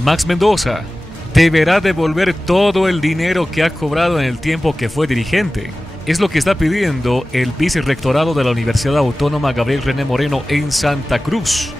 Max Mendoza deberá devolver todo el dinero que ha cobrado en el tiempo que fue dirigente. Es lo que está pidiendo el vicerrectorado de la Universidad Autónoma Gabriel René Moreno en Santa Cruz.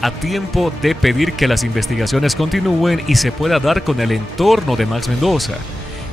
A tiempo de pedir que las investigaciones continúen y se pueda dar con el entorno de Max Mendoza.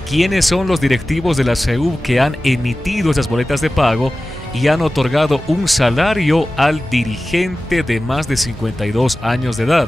¿Quiénes son los directivos de la CEU que han emitido esas boletas de pago y han otorgado un salario al dirigente de más de 52 años de edad?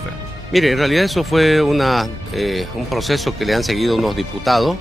Mire, en realidad eso fue una, eh, un proceso que le han seguido unos diputados,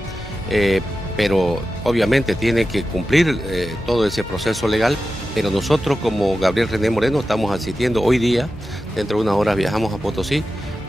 eh, pero obviamente tiene que cumplir eh, todo ese proceso legal, pero nosotros como Gabriel René Moreno estamos asistiendo hoy día, dentro de unas horas viajamos a Potosí,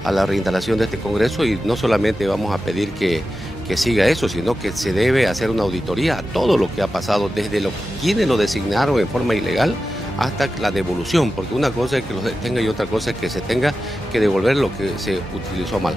a la reinstalación de este Congreso y no solamente vamos a pedir que, que siga eso, sino que se debe hacer una auditoría a todo lo que ha pasado, desde quienes lo designaron en forma ilegal hasta la devolución, porque una cosa es que lo tenga y otra cosa es que se tenga que devolver lo que se utilizó mal.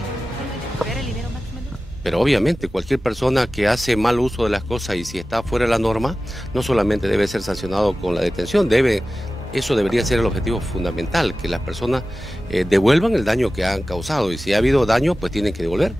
Pero obviamente cualquier persona que hace mal uso de las cosas y si está fuera de la norma, no solamente debe ser sancionado con la detención, debe, eso debería ser el objetivo fundamental, que las personas eh, devuelvan el daño que han causado y si ha habido daño, pues tienen que devolver.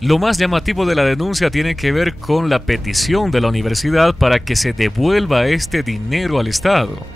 Lo más llamativo de la denuncia tiene que ver con la petición de la universidad para que se devuelva este dinero al Estado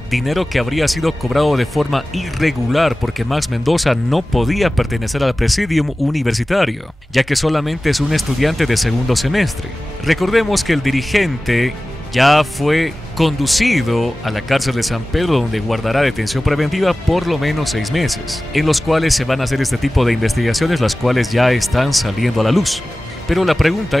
dinero que habría sido cobrado de forma irregular porque Max Mendoza no podía pertenecer al presidium universitario, ya que solamente es un estudiante de segundo semestre. Recordemos que el dirigente ya fue conducido a la cárcel de San Pedro donde guardará detención preventiva por lo menos seis meses, en los cuales se van a hacer este tipo de investigaciones las cuales ya están saliendo a la luz. Pero la pregunta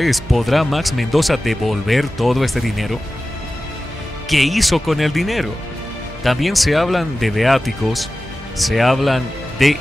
es, ¿podrá Max Mendoza devolver todo este dinero? ¿Qué hizo con el dinero? También se hablan de beáticos, se hablan de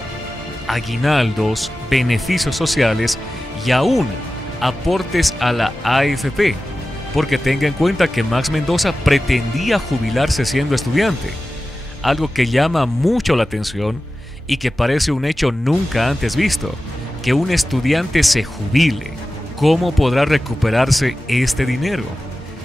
aguinaldos, beneficios sociales y aún aportes a la AFP, porque tenga en cuenta que Max Mendoza pretendía jubilarse siendo estudiante, algo que llama mucho la atención y que parece un hecho nunca antes visto, que un estudiante se jubile. ¿Cómo podrá recuperarse este dinero?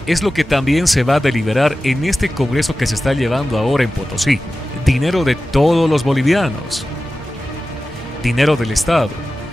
Es lo que también se va a deliberar en este Congreso que se está llevando ahora en Potosí. Dinero de todos los bolivianos. Dinero del Estado,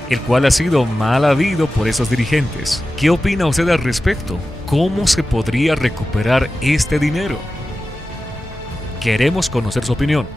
el cual ha sido mal habido por esos dirigentes. ¿Qué opina usted al respecto? ¿Cómo se podría recuperar este dinero? Queremos conocer su opinión.